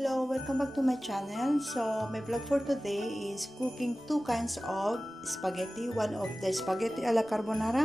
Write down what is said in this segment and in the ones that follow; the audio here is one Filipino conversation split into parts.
Hello, welcome back to my channel. So, my vlog for today is cooking two kinds of spaghetti. One of the spaghetti alla carbonara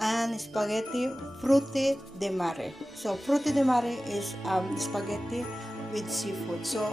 and spaghetti frutti de mare. So, frutti de mare is um, spaghetti with seafood. So,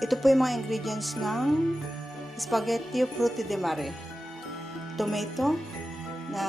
ito po yung mga ingredients ng spaghetti frutti de mare. Tomato na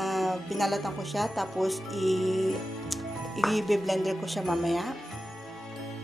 binalatan ko siya tapos i i-blender ko siya mamaya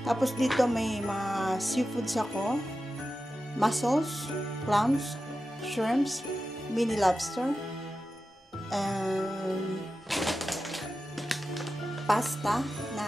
tapos dito may mga seafoods ako. Mussels, clams, shrimps, mini lobster, and pasta na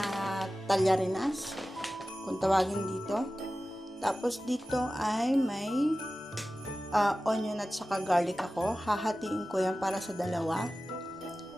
talyarinas, kung tawagin dito. Tapos dito ay may uh, onion at saka garlic ako. Hahatiin ko yan para sa dalawa.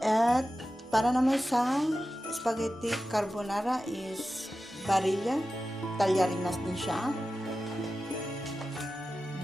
At para naman sa spaghetti carbonara is barilla, talyarinas din siya,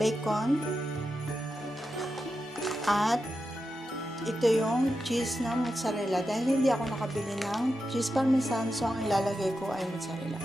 bacon, at ito yung cheese na mozzarella. Dahil hindi ako nakabili ng cheese parmesan, so ang ilalagay ko ay mozzarella.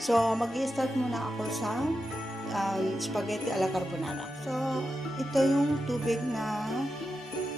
So, mag start muna ako sa um, spaghetti alla carbonara. So, ito yung tubig na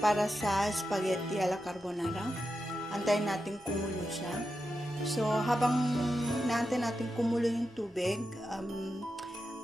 para sa spaghetti alla carbonara. Antayin natin kumulo siya. So, habang naantay natin kumulo yung tubig, um,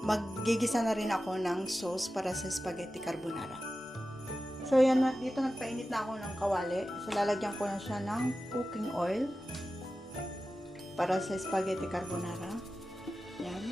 maggigisa na rin ako ng sauce para sa spaghetti carbonara. So, yan, dito nagpainit na ako ng kawali. So, lalagyan ko na siya ng cooking oil para sa spaghetti carbonara. Yan.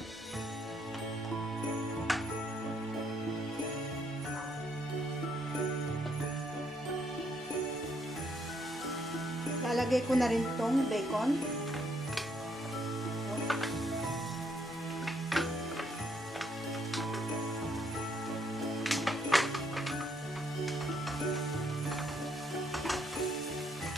Lalagay ko na rin tong bacon.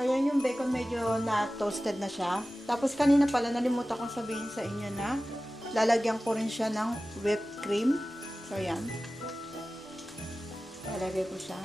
So, yan yung bacon medyo na toasted na siya. Tapos, kanina pala, nalimutan kong sabihin sa inyo na lalagyan ko rin siya ng whipped cream. So, yan. Lalagay ko siya.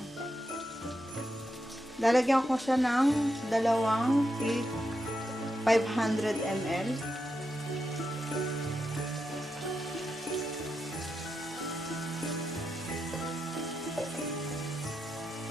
Lalagyan ko siya ng dalawang 500 ml.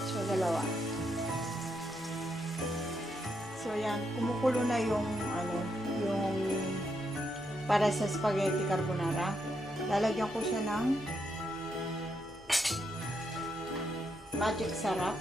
So, dalawa. So, yan. Kumukulo na yung, ano, yung para sa spaghetti carbonara. Lalagyan ko siya ng magic sarap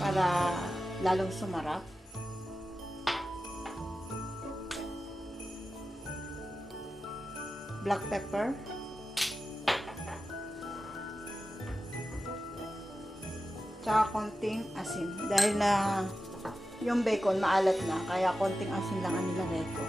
para lalong sumarap. Black pepper. Tsaka konting asin. Dahil na yung bacon maalat na, kaya konting asin lang ang nilagay ko.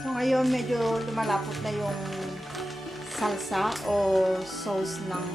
So ngayon medyo lumalapot na yung salsa o sauce ng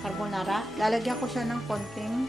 carbonara. Lalagyan ko siya ng konting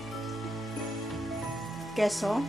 keso.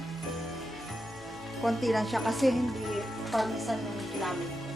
Konti lang siya kasi hindi parmesan yung ginamit ko.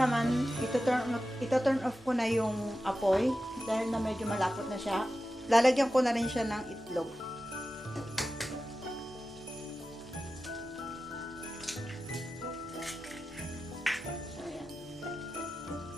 Naman, ito turn, ito turn off ko na yung apoy dahil na medyo malapot na siya. Lalagyan ko na rin siya ng itlog.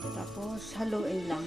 Tapos, haluin lang.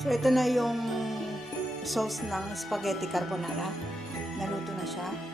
So, ito na yung sauce ng spaghetti carbonara. Naluto na siya.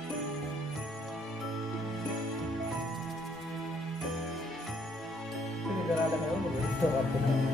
Mag-ito ka po ng...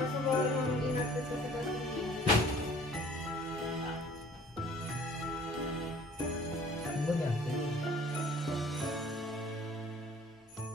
Kaso bawal nang ingat niya?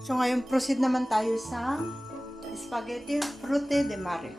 So ngayon proceed naman tayo sa spaghetti frutti de mare.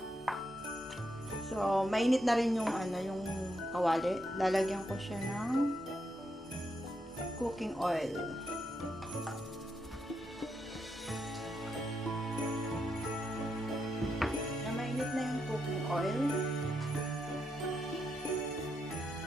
So mainit na rin yung ano yung kawali. Lalagyan ko siya ng cooking oil.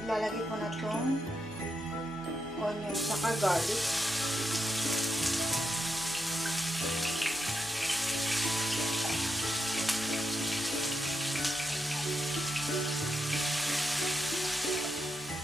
Ilalagay ko na tong onion saka garlic.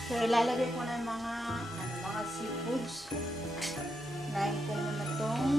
So, ilalagay ko na mga, ano, mga seafoods. Nain ko muna tong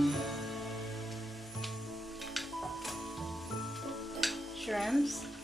shrimps.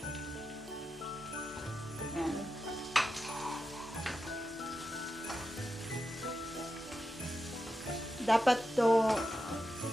Dapat to,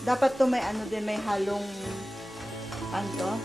dapat to may ano din, may halong, ano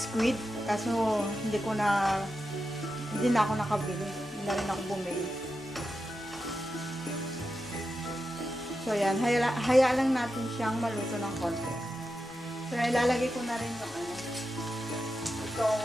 squid. Kaso, hindi ko na, hindi na ako nakabili. Hindi na rin ako bumili. So, yan. Haya, haya lang natin siyang maluto ng konti. So, ilalagay ko na rin yung ano, itong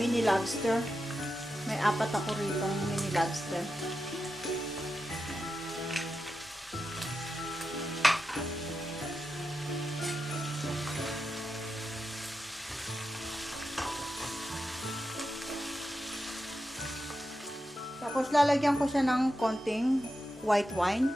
mini lobster. May apat ako rito mini lobster. Tapos lalagyan ko siya ng konting white wine.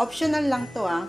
Optional lang to ah.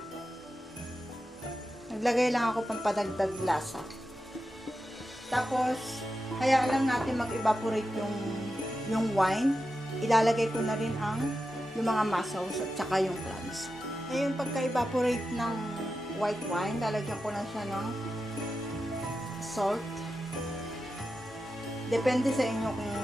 Naglagay lang ako pampadagdag lasa. Tapos, hayaan lang natin mag-evaporate yung yung wine. Ilalagay ko na rin ang yung mga masaws at saka yung clams. Ngayon, pagka-evaporate ng white wine, lalagyan ko na siya ng salt. Depende sa inyo kung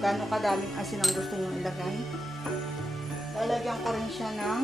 gaano kadaming asin ang gusto nyo ilagay. Lalagyan ko rin siya ng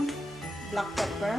black pepper.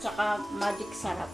Tsaka magic sarap.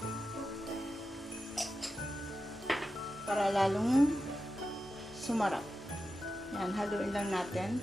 Para lalong sumarap. Yan, haluin lang natin.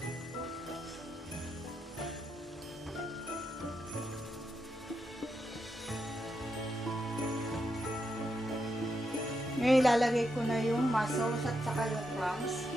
Ngayon, ilalagay ko na yung mussels at saka yung clams.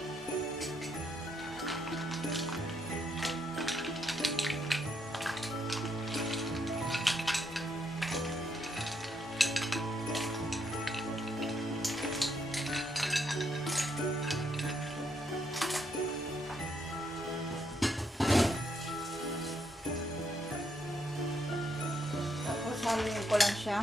Tapos, haluin ko lang siya.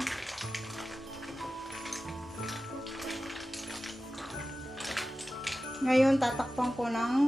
Ngayon, tatakpan ko ng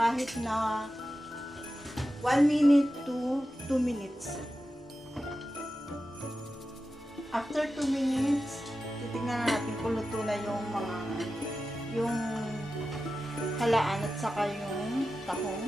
kahit na 1 minute to 2 minutes. After 2 minutes, titignan na natin kung luto na yung mga yung halaan at saka yung tahong.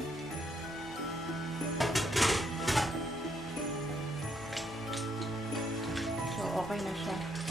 So, okay na siya.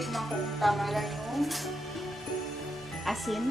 Titikman ko kung tama lang yung asin.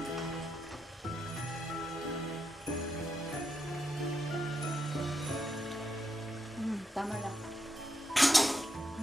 Mm, tama lang.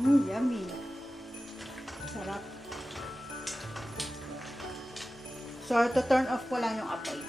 Mm, yummy. Sarap. So, to turn off ko lang yung apoy.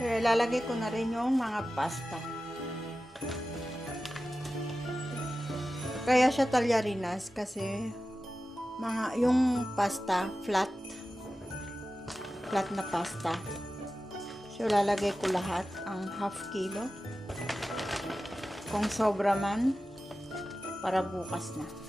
So, ilalagay ko na rin yung mga pasta. Kaya siya talyarinas kasi mga yung pasta flat flat na pasta. So, lalagay ko lahat ang half kilo. Kung sobra man, para bukas na.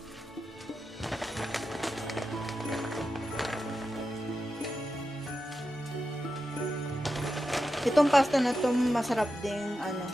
Itong pasta na to masarap ding ano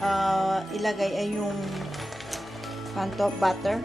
ah, ilagay ay yung kanto butter.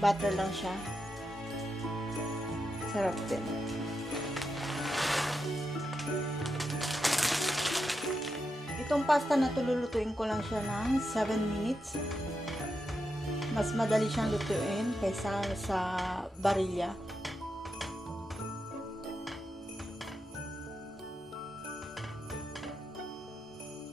Butter lang siya. Sarap din. Itong pasta na to lulutuin ko lang siya ng 7 minutes. mas madali siyang lutuin kaysa sa barilya.